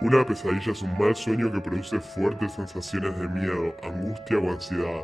Una pesadilla es un mal sueño que produce fuertes sensaciones de miedo, angustia o ansiedad.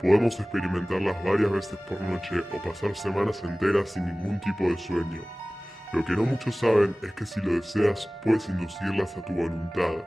Podemos experimentarlas varias veces por noche o pasar semanas enteras sin ningún tipo de sueño. Lo que no muchos saben es que si lo deseas puedes inducirlas a tu voluntad.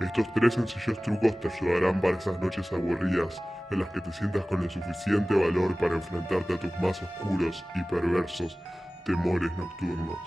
Estos tres sencillos trucos te ayudarán para esas noches aburridas en las que te sientas con el suficiente valor para enfrentarte a tus más oscuros y perversos temores nocturnos.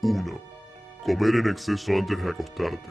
1 Comer en exceso antes de acostarte.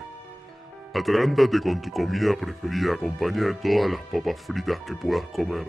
Atragántate con tu comida preferida acompañada de todas las papas fritas que puedas comer.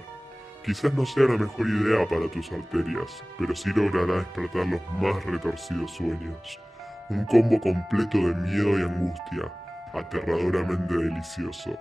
Quizás no sea la mejor idea para tus arterias, pero sí logrará despertar los más retorcidos sueños. Un combo completo de miedo y angustia, aterradoramente delicioso.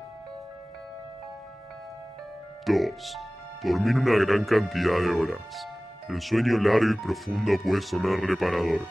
2. Dormir una gran cantidad de horas. El sueño largo y profundo puede sonar reparador,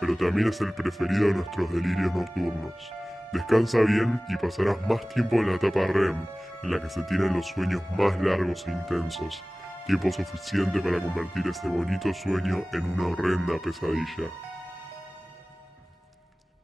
pero también es el preferido de nuestros delirios nocturnos. Descansa bien y pasarás más tiempo en la etapa REM, en la que se tienen los sueños más largos e intensos, tiempo suficiente para convertir ese bonito sueño en una horrenda pesadilla.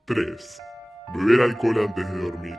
3. Beber alcohol antes de dormir.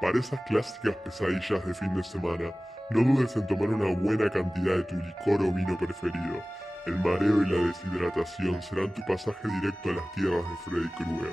Para esas clásicas pesadillas de fin de semana, no dudes en tomar una buena cantidad de tu licor o vino preferido, el mareo y la deshidratación serán tu pasaje directo a las tierras de Freddy Krueger.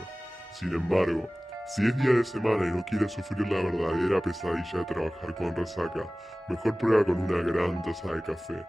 Sin embargo, si es día de semana y no quieres sufrir la verdadera pesadilla de trabajar con resaca, mejor prueba con una gran taza de café.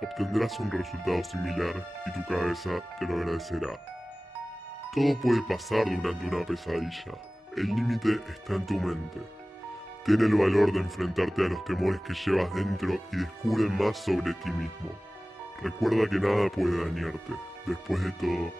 Obtendrás un resultado similar y tu cabeza te lo agradecerá. Todo puede pasar durante una pesadilla. El límite está en tu mente. Ten el valor de enfrentarte a los temores que llevas dentro y descubre más sobre ti mismo. Recuerda que nada puede dañarte. Después de todo,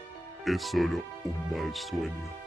es solo un mal sueño.